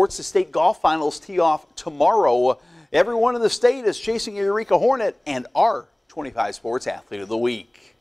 Sports the State Golf Finals tee off tomorrow. Everyone in the state is chasing a Eureka Hornet and our 25 Sports Athlete of the Week.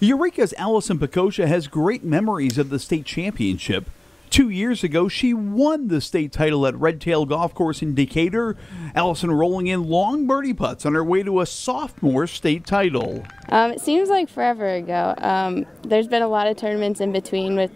Eureka's Allison Pecosha has great memories of the state championship. Two years ago, she won the state title at Red Tail Golf Course in Decatur. Allison rolling in long birdie putts on her way to a sophomore state title. Um, it seems like forever ago. Um, there's been a lot of tournaments in between with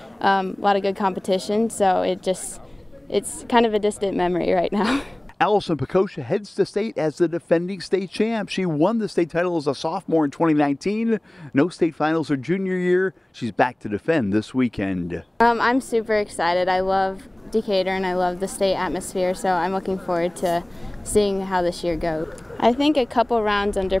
um, a lot of good competition, so it just it's kind of a distant memory right now. Allison Pecosha heads to state as the defending state champ. She won the state title as a sophomore in 2019. No state finals her junior year. She's back to defend this weekend. Um, I'm super excited. I love Decatur and I love the state atmosphere, so I'm looking forward to seeing how this year goes. I think a couple rounds under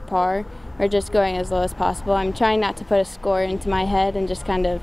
par or just going as low as possible. I'm trying not to put a score into my head and just kind of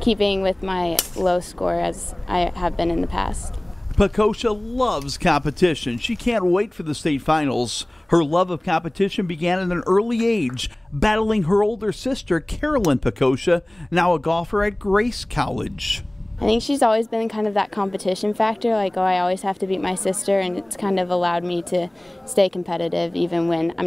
keeping with my low score as I have been in the past. Pecosha loves competition. She can't wait for the state finals. Her love of competition began at an early age, battling her older sister, Carolyn Pecosha, now a golfer at Grace College. I think she's always been kind of that competition factor, like, oh, I always have to beat my sister, and it's kind of allowed me to stay competitive even when I'm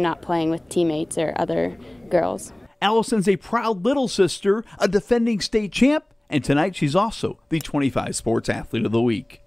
not playing with teammates or other girls. Allison's a proud little sister, a defending state champ, and tonight she's also the 25 Sports Athlete of the Week.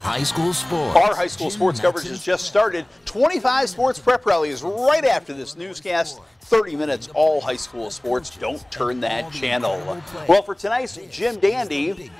High school sports. Our high school sports coverage has just started. 25 Sports Prep Rally is right after this newscast. 30 minutes, all high school sports. Don't turn that channel. Well, for tonight's Jim Dandy,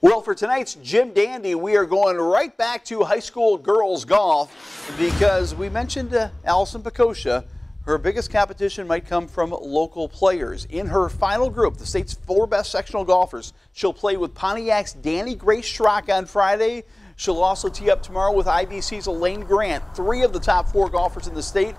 well, for tonight's Jim Dandy, we are going right back to high school girls golf because we mentioned uh, Allison Pecosha her biggest competition might come from local players. In her final group, the state's four best sectional golfers, she'll play with Pontiac's Danny Grace Schrock on Friday. She'll also tee up tomorrow with IVC's Elaine Grant. Three of the top four golfers in the state,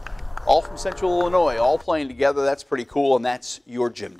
all from Central Illinois, all playing together. That's pretty cool, and that's your Jim